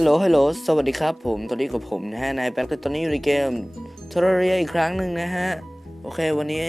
ฮัลโหล ฮัลโหล สวัสดีครับผม ตอนนี้กับผมนะฮะ นายแบ็คตอนนี้อยู่ในเกมทรเรียอีกครั้งหนึ่งนะฮะ โอเค วันนี้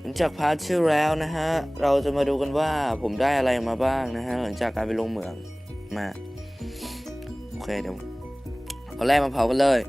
หลังจากพาร์ทชื่อแล้วนะฮะ เราจะมาดูกันว่าผมได้อะไรมาบ้างนะฮะ หลังจากการไปลงเหมืองมา โอเค เดี๋ยวเอาแรกมาเผากันเลย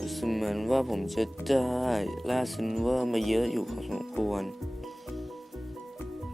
รู้สึกเหมือนว่าผมจะได้ล่าซินเวอร์มาเยอะอยู่พอสมควร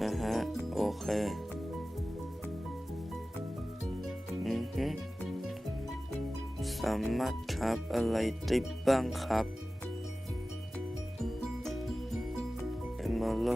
นะฮะ โอเค สามารถครับอะไรได้บ้างครับ เอมมอล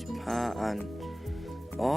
สิบห้าอัน อ๋อ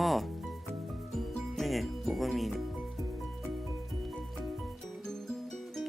นี่ไงกูก็มี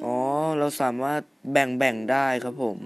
อ๋อ เราสามารถแบ่งแบ่งได้ครับผม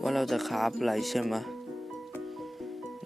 ว่าเราจะคราฟอะไรใช่ไหม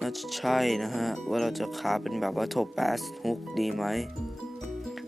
น่าจะใช่นะฮะ ว่าเราจะคราฟเป็นแบบว่าโทแปสฮุกดีไหม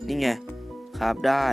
นี่ไงคราฟได้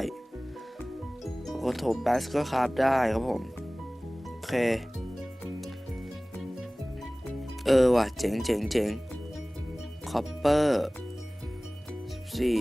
โอโทแปสก็คราฟได้ครับผม โอเค เออว่ะ เจ๋งเจ๋งเจ๋งคอปเปอร์สี่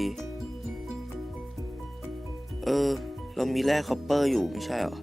เออ เรามีแร่คอปเปอร์อยู่ไม่ใช่เหรอ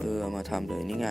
เออเอามาทำเลยนี่ไง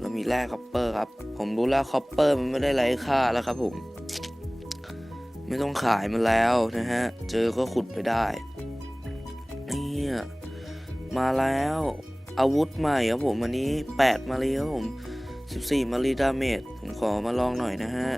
เรามีแร่คอปเปอร์ครับ ผมรู้แล้วคอปเปอร์มันไม่ได้ไร้ค่าแล้วครับผม ไม่ต้องขายมันแล้วนะฮะ เจอก็ขุดไปได้เนี่ยมาแล้วอาวุธใหม่ครับผมอันนี้ 8 มารีครับผม 14 มารีดาเมจผมขอมาลองหน่อยนะฮะ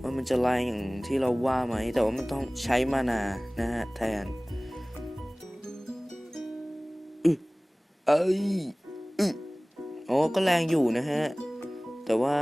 ว่ามันจะไล่อย่างที่เราว่าไหม แต่ว่ามันต้องใช้มานานะฮะ แทนเอ้ยอึโอ้ก็แรงอยู่นะฮะ แต่ว่า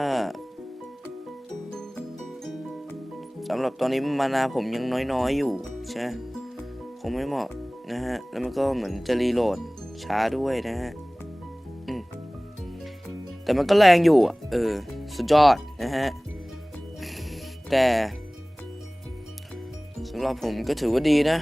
สำหรับตอนนี้มานาผมยังน้อยๆอยู่ใช่ไหมคงไม่เหมาะนะฮะ แล้วมันก็เหมือนจะรีโหลดช้าด้วยนะฮะแต่มันก็แรงอยู่เออ สุดยอดนะฮะ แต่สำหรับผมก็ถือว่าดีนะ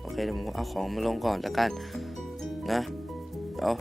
โอเคเดี๋ยวผมเอาของมาลงก่อนแล้วกันนะเดี๋ยว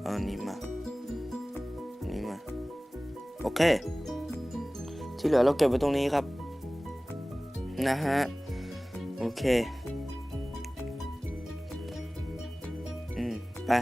เอาอันนี้มาอันนี้มา โอเค ที่เหลือเราเก็บไว้ตรงนี้ครับ นะฮะ โอเค อืม ไป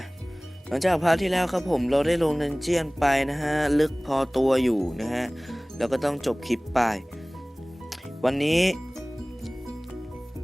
หลังจากพาร์ทที่แล้วครับผมเราได้ลงดันเจียนไปนะฮะ ลึกพอตัวอยู่นะฮะ แล้วก็ต้องจบคลิปไป วันนี้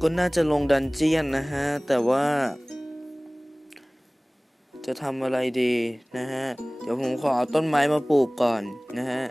ก็น่าจะลงดันเจียนนะฮะ แต่ว่า จะทำอะไรดีนะฮะ เดี๋ยวผมขอเอาต้นไม้มาปลูกก่อนนะฮะ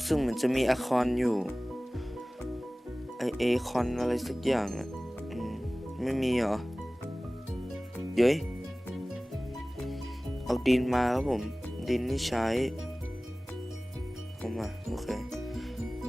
รู้สึกเหมือนจะมีอะคอนอยู่ไอเอคอนอะไรสักอย่างอะไม่มีเหรอ เย้ย เอาดินมาครับผม ดินนี่ใช้เอามา โอเค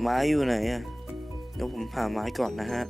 ไม้อยู่ไหนอะเดี๋ยวผมหาไม้ก่อนนะฮะ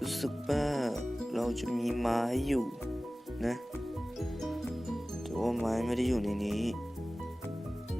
รู้สึกว่าเราจะมีไม้อยู่นะแต่ว่าไม้ไม่ได้อยู่ในนี้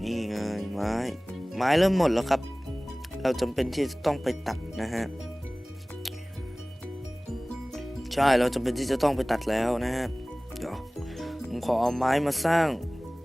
นี่ไงไม้ ไม้เริ่มหมดแล้วครับ เราจำเป็นที่จะต้องไปตัดนะฮะ ใช่ เราจำเป็นที่จะต้องไปตัดแล้วนะฮะ เดี๋ยว ผมขอเอาไม้มาสร้าง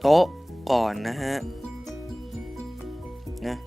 โต๊ะก่อนนะฮะ นะ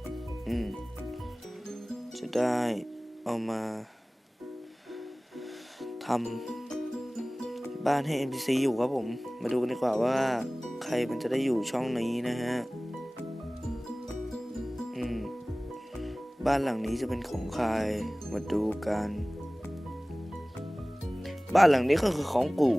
อืม จะได้เอามาทำบ้านให้ NPC อยู่ครับผม มาดูกันดีกว่าว่าใครมันจะได้อยู่ช่องนี้นะฮะ บ้านหลังนี้จะเป็นของใคร มาดูกัน บ้านหลังนี้ก็คือของกู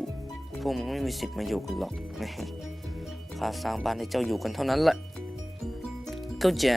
พวกมึงไม่มีสิทธิ์มาอยู่กันหรอกข้าสร้างบ้านให้เจ้าอยู่กันเท่านั้นแหละ เข้าใจ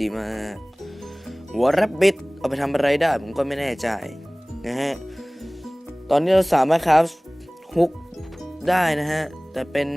ดีมากหัวแรบบิทเอาไปทำอะไรได้ ผมก็ไม่แน่ใจ นะฮะ ตอนนี้เราสามารถครับฮุกได้นะฮะ แต่เป็น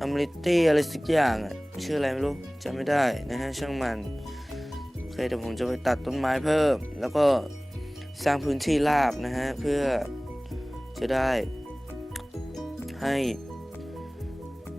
อ m ม n ิตี้อะไรสักอย่างอะชื่ออะไรไม่รู้จำไม่ได้นะฮะ ช่างมัน เคเดี๋ยวผมจะไปตัดต้นไม้เพิ่ม แล้วก็สร้างพื้นที่ราบนะฮะเพื่อจะได้ให้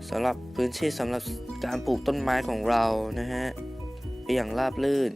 สำหรับพื้นที่สำหรับการปลูกต้นไม้ของเรานะฮะไปอย่างราบรื่น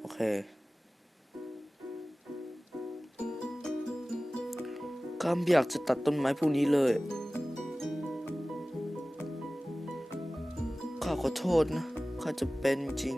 โอเค ก็อยากจะตัดต้นไม้พวกนี้เลยข้าขอโทษนะ ข้าจะเป็นจริง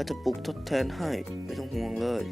าจะปลุกทดแทนให้ ไม่ต้องห่วงเลย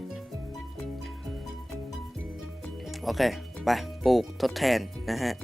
โอเค ไปปลูกทดแทนนะฮะ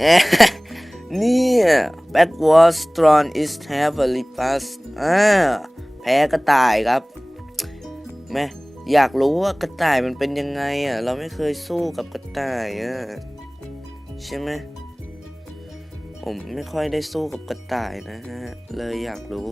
เอ๊ะเนี่ย backward strong is heavily pass อ่าแพ้กระต่ายครับแม่อยากรู้ว่ากระต่ายมันเป็นยังไงอะ เราไม่เคยสู้กับกระต่ายอะ ใช่ไหม ผมไม่ค่อยได้สู้กับกระต่ายนะฮะ เลยอยากรู้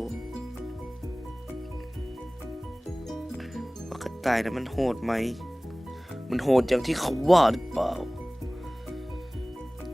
ว่ากระต่ายนะมันโหดไหม มันโหดอย่างที่เขาว่าหรือเปล่า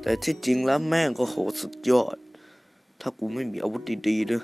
แต่ที่จริงแล้วแม่งก็โหดสุดยอด ถ้ากูไม่มีอาวุธดีๆนะ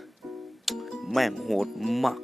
แม่งโหดมาก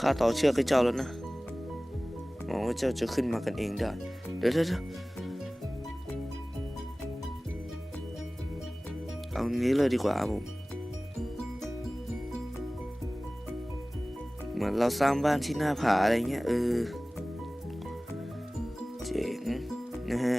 ข้าต่อเชือกให้เจ้าแล้วนะหวังว่าเจ้าจะขึ้นมากันเองได้ เดี๋ยวเดี๋ยวเอางี้เลยดีกว่าผม เหมือนเราสร้างบ้านที่หน้าผาอะไรเงี้ยเออ เจ๋งนะฮะ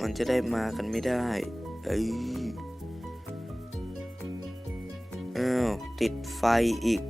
มันจะได้มากันไม่ได้ เอ้ยอ้าวติดไฟอีก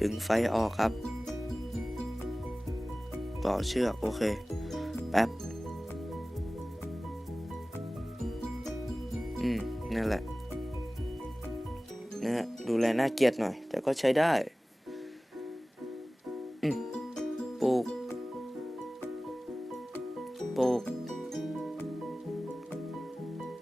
ดึงไฟออกครับ ต่อเชือก โอเค แป๊บ อืม นั่นแหละ นะฮะ ดูแลน่าเกลียดหน่อย แต่ก็ใช้ได้ อืมปลูกปลูก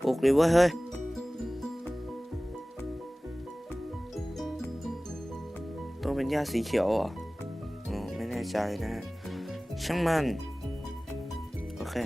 ปลูกดีว่าเฮ้ย เป็นหญ้าสีเขียวเหรออ๋อไม่แน่ใจนะฮะช่างมัน โอเค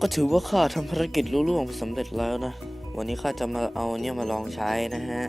ก็ถือว่าข้าทำภารกิจลุล่วงสำเร็จแล้วนะ วันนี้ข้าจะมาเอาเนี่ยมาลองใช้นะฮะ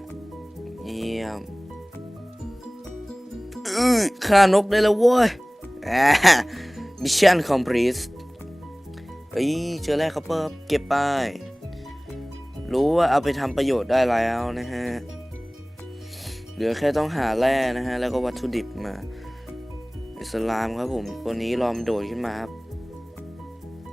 เยี่ยมอื้อฆ่านกได้แล้วเว้ยมิชชั่นคอมพลีทเอ้ยเจอแร่คัพเปอร์เก็บไป รู้ว่าเอาไปทำประโยชน์ได้แล้วนะฮะ เหลือแค่ต้องหาแร่นะฮะ แล้วก็วัตถุดิบมา อิสลามครับผมตัวนี้ลอมโดดขึ้นมาครับ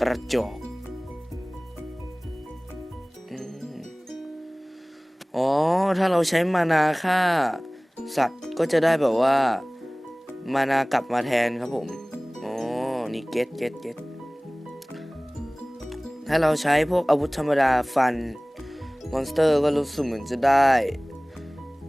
กระจอกอ๋อ ถ้าเราใช้มานาฆ่าสัตว์ก็จะได้แบบว่า มานากลับมาแทนครับผม อ๋อ นี่เก็ตเก็ตเก็ตถ้าเราใช้พวกอาวุธธรรมดาฟัน มอนสเตอร์ก็รู้สึกเหมือนจะได้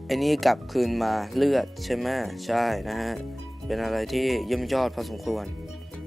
ไอ้นี่กลับคืนมาเลือดใช่ไหมใช่นะฮะ เป็นอะไรที่เย่ยมยอดพอสมควร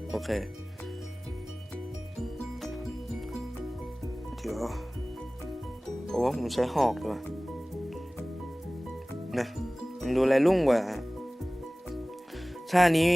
โอเค เดี๋ยวโอ้ผมใช้หอกดีกว่านะมันดูแลรุ่งกว่าท่านี้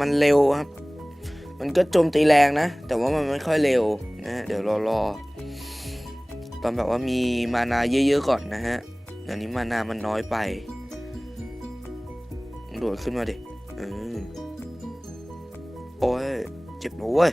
มันเร็วครับ มันก็โจมตีแรงนะ แต่ว่ามันไม่ค่อยเร็วนะ เดี๋ยวรอรอตอนแบบว่ามีมานาเยอะๆก่อนนะฮะ เดี๋ยวนี้มานามันน้อยไป โดดขึ้นมาดิเออโอ้ย เจ็บหนูเว้ย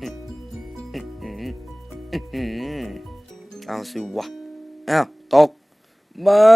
อืมอืมอืมอืมอืมเอาสิวะอ้าวตก ไม่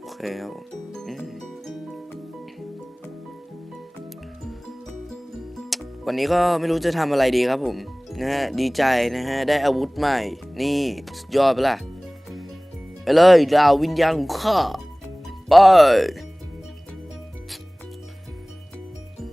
โอเคครับผมอืมวันนี้ก็ไม่รู้จะทำอะไรดีครับผม นะฮะดีใจนะฮะได้อาวุธใหม่นี่สุดยอดไปะล่ะไปเลยดาววิญญาณของข้าไป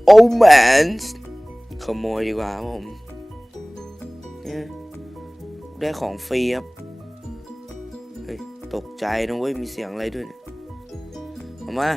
โอ้แมนขโมยดีกว่าผมเนี่ยได้ของฟรีครับเฮ้ยตกใจนะเว้ยมีเสียงอะไรด้วยเนี่ยเอามา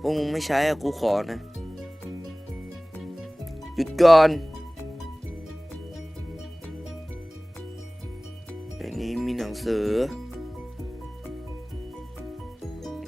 พวกมึงไม่ใช้อะกูขอนะ หยุดก่อน ในนี้มีหนังสือ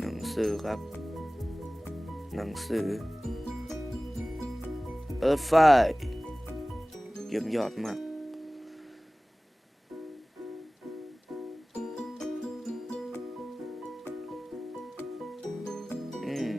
หนังสือครับ หนังสือ เอิร์ธไฟเยี่ยมยอดมาก อืม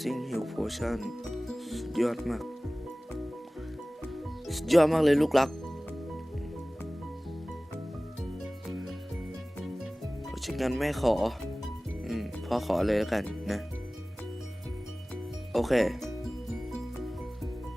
สิงหิวชั่นสุดยอดมาก สุดยอดมากเลยลูกรัก ฉะนั้นแม่ขอ อืมพ่อขอเลยแล้วกันนะ โอเค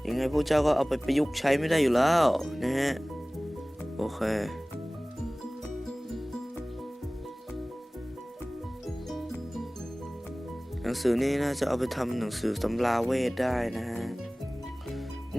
ยังไงพวกเจ้าก็เอาไปประยุกต์ใช้ไม่ได้อยู่แล้วนะฮะ โอเคหนังสือนี่น่าจะเอาไปทำหนังสือตำราเวทได้นะฮะ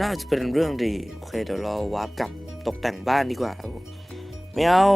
น่าจะเป็นเรื่องดี โอเค เดี๋ยวเราวาร์ปกลับตกแต่งบ้านดีกว่า ไม่เอา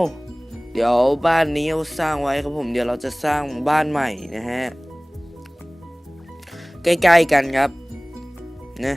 เดี๋ยวบ้านนี้เราสร้างไว้ครับผมเดี๋ยวเราจะสร้างบ้านใหม่นะฮะใกล้ๆกันครับนะ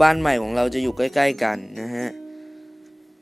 บ้านใหม่ของเราจะอยู่ใกล้ ๆกันนะฮะ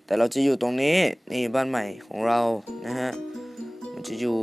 แต่เราจะอยู่ตรงนี้นี่บ้านใหม่ของเรานะฮะมันจะอยู่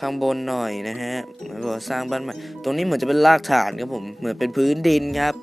ข้างบนหน่อยนะฮะเหมือนว่าสร้างบ้านใหม่ ตรงนี้เหมือนจะเป็นรากฐานครับผมเหมือนเป็นพื้นดินครับ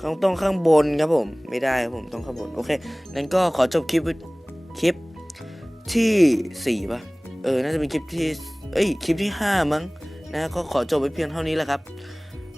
ข้างต้องข้างบนครับผมไม่ได้ครับผมต้องข้างบนโอเคนั้นก็ขอจบคลิปคลิป ที่สี่ป่ะ เออ น่าจะเป็นคลิปที่ เอ้ย คลิปที่ห้ามั้ง นะ ก็ขอจบไว้เพียงเท่านี้แหละครับ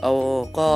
เอาก็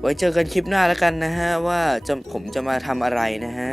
ไว้เจอกันคลิปหน้าแล้วกันนะฮะ ว่าจะผมจะมาทำอะไรนะฮะ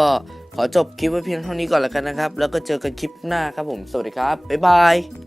ก็ขอจบคลิปไว้เพียงเท่านี้ก่อนแล้วกันนะครับ แล้วก็เจอกันคลิปหน้าครับผม สวัสดีครับ บ๊ายบาย